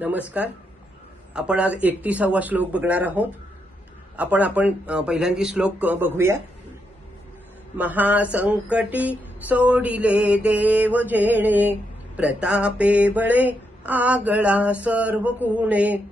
नमस्कार. आपण आज एकतीसावा श्लोक बघणार आहोत. आपण आपण पहिल्यांदी पहिल्यांदा श्लोक बघूया. महासंकटी सोडिले देव जेणे प्रतापे बळे आगळा सर्व कुणे.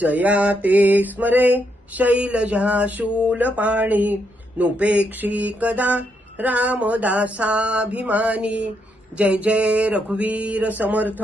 जया ते स्मरे शैलजा शूल पाणी. नुपेक्षी कदा रामदासाभिमानी. जय जय रघुवीर समर्थ.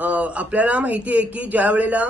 आपल्याला माहिती आहे की ज्या वेळेला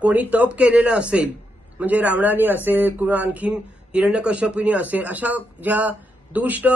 कोणी तप केलेलं असेल म्हणजे रावणाने असेल किंवा आणखीन हिरण्यकश्यपिनी असेल अशा ज्या दुष्ट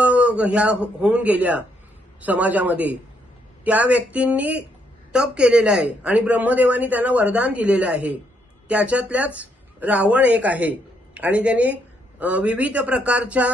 ह्या हो- होऊन गेल्या समाजामध्ये त्या व्यक्तींनी तप केलेलं आहे आणि ब्रह्मदेवानी त्यांना वरदान दिलेलं आहे. त्याच्यातल्याच रावण एक आहे आणि त्यांनी विविध प्रकारच्या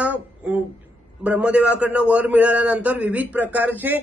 ब्रह्मदेवाकडनं वर मिळाल्यानंतर विविध प्रकारचे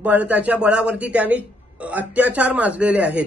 बळ त्याच्या बळावरती त्यांनी अत्याचार माजलेले आहेत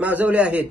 माजवले आहेत.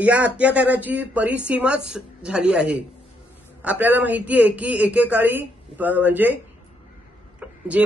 या अत्याचाराची परिसीमाच झाली आहे. आपल्याला माहिती आहे की एकेकाळी म्हणजे जे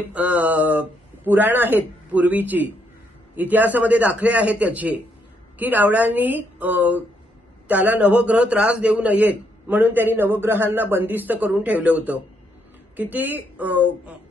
पुराण आहेत पूर्वीची इतिहासामध्ये दाखले आहेत त्याचे की रावणांनी त्याला नवग्रह त्रास देऊ नयेत म्हणून त्यांनी नवग्रहांना बंदिस्त करून ठेवलं होतं. किती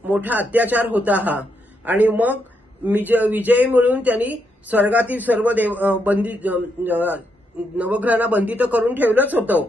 मोठा अत्याचार होता हा. आणि मग विजय मिळून त्यांनी स्वर्गातील सर्व देव बंदी अं, नवग्रहांना बंदित करून ठेवलंच होतं.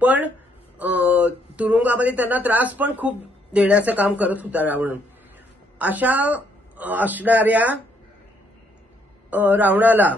पण तुरुंगामध्ये त्यांना त्रास पण खूप देण्याचं काम करत होता रावण. अशा असणाऱ्या रावणाला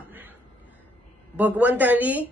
भगवंतांनी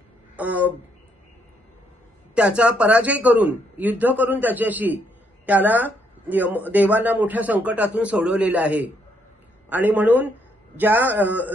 त्याचा पराजय करून युद्ध करून त्याच्याशी त्याला यम- देवांना मोठ्या संकटातून सोडवलेलं आहे. आणि म्हणून ज्या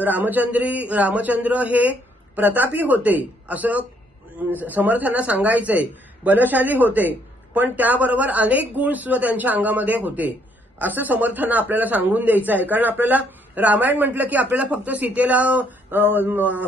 रामचंद्री रामचंद्र हे प्रतापी होते असं समर्थांना सांगायचंय बलशाली होते पण त्याबरोबर अनेक गुण सुद्धा त्यांच्या अंगामध्ये होते असं समर्थांना आपल्याला सांगून द्यायचं आहे. कारण आपल्याला रामायण म्हटलं की आपल्याला फक्त सीतेला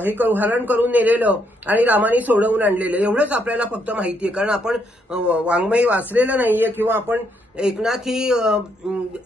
हे करू हरण करून नेलेलं आणि रामाने सोडवून आणलेलं एवढंच आपल्याला फक्त माहिती आहे. कारण आपण वाङ्मयी वाङ्मय वाचलेलं नाहीये किंवा आपण एकनाथी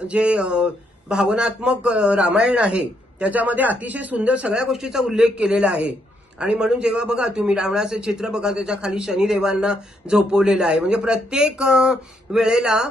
जे भावनात्मक रामायण आहे त्याच्यामध्ये अतिशय सुंदर सगळ्या गोष्टीचा उल्लेख केलेला आहे. आणि म्हणून जेव्हा बघा तुम्ही रावणाचं चित्र बघा त्याच्याखाली शनिदेवांना झोपवलेलं आहे. म्हणजे प्रत्येक वेळेला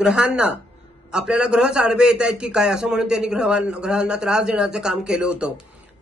ग्रहांना आपल्याला ग्रहच आडवे येत आहेत की काय असं म्हणून त्यांनी ग्रहां- ग्रहांना त्रास देण्याचं काम केलं होतं.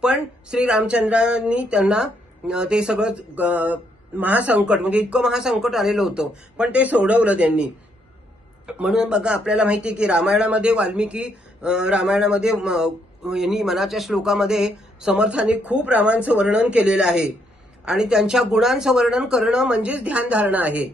पण श्री रामचंद्रांनी त्यांना ते सगळं महासंकट म्हणजे इतकं महासंकट आलेलं होतं. पण ते सोडवलं त्यांनी. म्हणून बघा आपल्याला माहिती आहे की रामायणामध्ये वाल्मिकी रामायणामध्ये म- यांनी मनाच्या श्लोकामध्ये समर्थांनी खूप रामांचं वर्णन केलेलं आहे. आणि त्यांच्या गुणांचं वर्णन करणं म्हणजेच ध्यानधारणा आहे.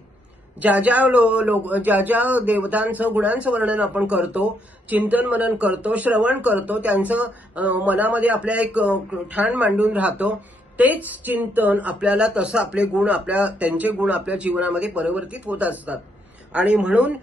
ज्या ज्या लो, लोक ज्या ज्या देवतांचं गुणांचं वर्णन आपण करतो चिंतन मनन करतो श्रवण करतो त्यांचं मनामध्ये आपल्या एक ठाण मांडून राहतो तेच चिंतन आपल्याला तसं आपले गुण आपल्या त्यांचे गुण आपल्या जीवनामध्ये परिवर्तित होत असतात. आणि म्हणून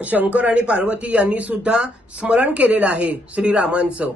शंकर आणि पार्वती यांनी सुद्धा स्मरण केलेलं आहे श्रीरामांचं.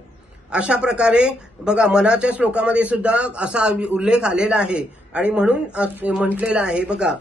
अशा प्रकारे बघा मनाच्या श्लोकामध्ये सुद्धा असा उल्लेख आलेला आहे. आणि म्हणून म्हटलेला म्हटलेलं आहे बघा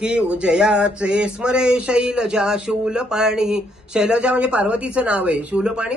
की जयाचे स्मरे शैलजा शूल पाणी शैलजा म्हणजे पार्वतीचं नाव आहे. शूलपाणी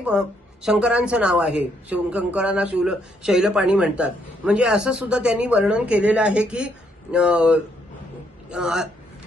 शंकरांचं नाव आहे. शंकरांना शूल शैलपाणी म्हणतात. म्हणजे असं सुद्धा त्यांनी वर्णन केलेलं आहे की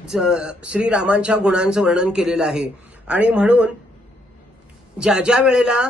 श्रीरामांच्या गुणांचं वर्णन केलेलं आहे. आणि म्हणून ज्या ज्या वेळेला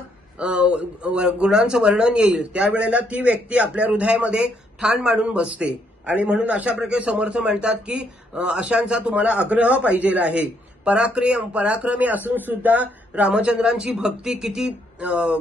गुणांचं वर्णन येईल त्यावेळेला ती व्यक्ती आपल्या हृदयामध्ये ठाण मांडून बसते. आणि म्हणून अशा प्रकारे समर्थ म्हणतात की अशांचा तुम्हाला आग्रह पाहिजे आहे. पराक्रम पराक्रमी असून सुद्धा रामचंद्रांची भक्ती किती आ,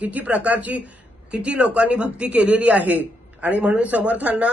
किती प्रकारची किती लोकांनी भक्ती केलेली आहे. आणि म्हणून समर्थांना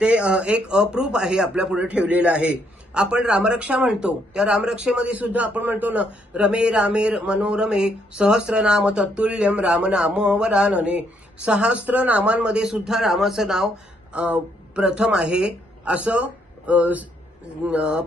ते एक अप्रूप आहे आपल्या पुढे ठेवलेलं आहे. आपण रामरक्षा म्हणतो. त्या रामरक्षेमध्ये सुद्धा आपण म्हणतो ना रमे रामे मनोरमे सहस्रनाम तत्तुल्यम रामनाम वरानने सहस्र नामांमध्ये सुद्धा रामाचं नाव प्रथम आहे. असं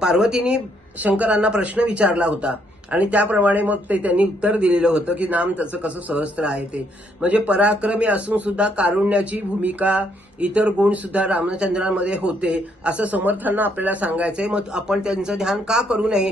पार्वतीने शंकरांना प्रश्न विचारला होता. आणि त्याप्रमाणे मग ते त्यांनी उत्तर दिलेलं होतं की नाम त्याचं कसं सहस्त्र आहे ते. म्हणजे पराक्रमी असून सुद्धा कारुण्याची भूमिका इतर गुण सुद्धा रामचंद्रांमध्ये होते असं समर्थांना आपल्याला सांगायचंय. मग आपण त्यांचं ध्यान का करू नये?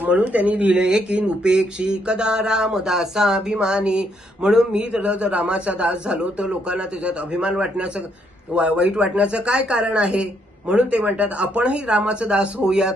म्हणून त्यांनी लिहिलंय की उपेक्षी कदा राम दासा अभिमानी म्हणून मी जर जर रामाचा दास झालो तर लोकांना त्याच्यात अभिमान वाटण्याचं वाईट वाटण्याचं काय कारण आहे? म्हणून ते म्हणतात आपणही रामाचा दास होऊयात.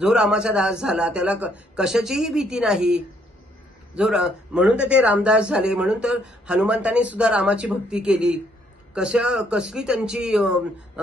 जो रामाचा दास झाला त्याला क- कशाचीही भीती नाही. जो रा- म्हणून तर ते रामदास झाले म्हणून तर हनुमंतांनी सुद्धा रामाची भक्ती केली. कशा कसली त्यांची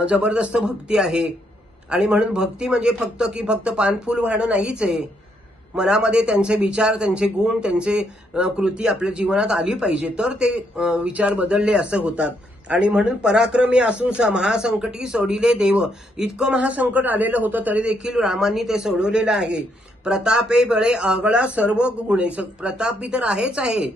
जबरदस्त भक्ती आहे. आणि म्हणून भक्ती म्हणजे फक्त की फक्त पानफूल वाहणं नाहीच आहे. मनामध्ये त्यांचे विचार त्यांचे गुण त्यांचे कृती आपल्या जीवनात आली पाहिजे. तर ते विचार बदलले असं होतात. आणि म्हणून पराक्रमी असून स- महासंकटी सोडिले देव. इतकं महासंकट आलेलं होतं तरी देखील रामांनी ते सोडवलेलं आहे. प्रतापे बळे आगळा सर्व गुण स- प्रतापी तर आहेच आहे.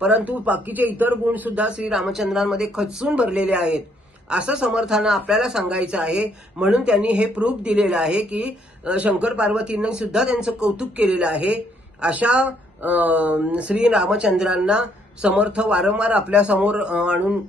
परंतु बाकीचे इतर गुण सुद्धा श्री रामचंद्रांमध्ये खचून भरलेले आहेत. असं समर्थांना आपल्याला सांगायचं आहे. म्हणून त्यांनी हे प्रूफ दिलेलं आहे की शंकर पार्वतींनी सुद्धा त्यांचं कौतुक केलेलं आहे. अशा श्री रामचंद्रांना समर्थ वारंवार आपल्यासमोर आणून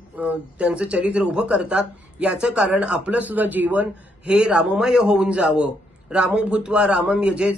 त्यांचं चरित्र उभं करतात. याचं कारण आपलं सुद्धा जीवन हे राममय होऊन जावं. रामभूत्वा रामम यजेत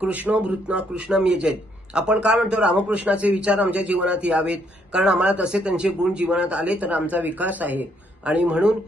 कृष्ण भूतना कृष्णम यजेत. आपण काय म्हणतो रामकृष्णाचे विचार आमच्या जीवनात यावेत. कारण आम्हाला तसे त्यांचे गुण जीवनात आले तर आमचा विकास आहे. आणि म्हणून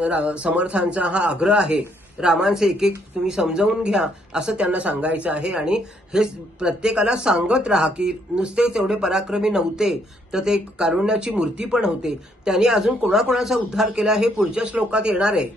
रा- समर्थांचा हा आग्रह आहे रामांचे एक एक तुम्ही समजावून घ्या असं त्यांना सांगायचं आहे. आणि हे प्रत्येकाला सांगत राहा की नुसतेच एवढे पराक्रमी नव्हते तर ते कारुण्याची मूर्ती पण होते. त्यांनी अजून कोणाकोणाचा उद्धार केला हे पुढच्या श्लोकात येणार आहे.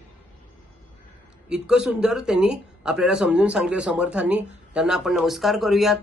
इतकं सुंदर त्यांनी आपल्याला समजून सांगितलं समर्थांनी. त्यांना आपण नमस्कार करूयात.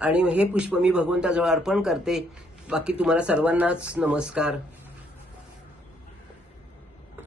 आणि हे पुष्प मी भगवंताजवळ अर्पण करते. बाकी तुम्हाला सर्वांनाच नमस्कार.